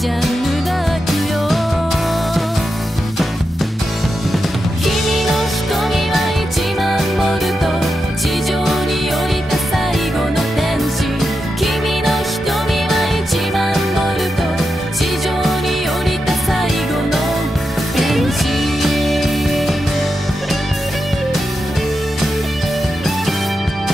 legend.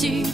心